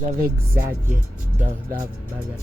Завик ззаді догнав мене.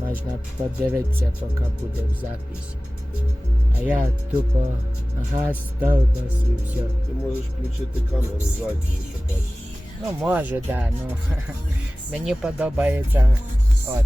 Можна подивитися, поки буде в записі. А я тупо газ, тормоз і все. Ти можеш включити камеру ззаді, що бачиш. Ну може, да, ну мені подобається от.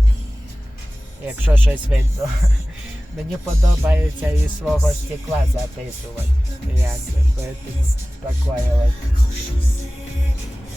Якщо щось видно. Мені подобається і свого стекла записувати. Як, поэтому такое от.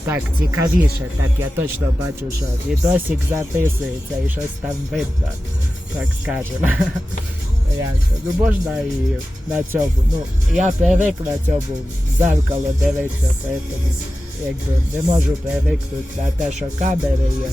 Так, цікавіше, так я точно бачу, що відосик записується і щось там видно, так скажемо. Ну можна і на цьому. Ну, я привик на цьому зеркало дивитися, поэтому якби не можу привикнути на те, що камери є.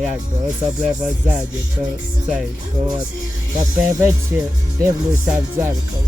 Якби, особливо ззаді, то цей, то от по привичці дивлюся в дзеркало.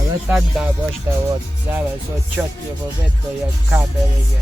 Але так да, можна от зараз от чітко видно, як камери є.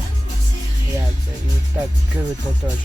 І так круто теж.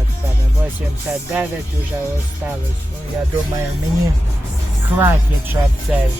От там 89 вже осталось. Ну я думаю, мені хватить, щоб цей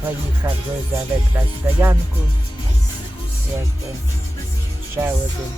поїхав грузовик на стоянку. Якби ще один.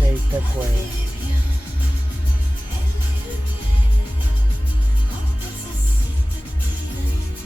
Та й такое.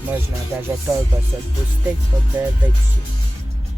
Можна даже торбас відпустити по передиці.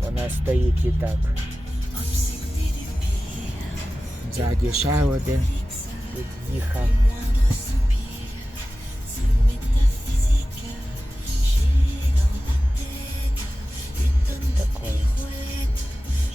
Вона стоїть і так. Ззаді ще один під'їхав.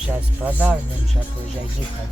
Зараз повернемо, щоб вже їхати.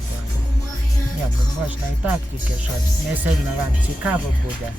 Ні, ну можна і так, тільки що не сильно вам цікаво буде.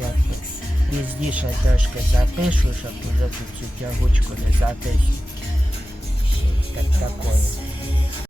Я тут пізніше трошки запишу, щоб тут цю тягучку не запишу.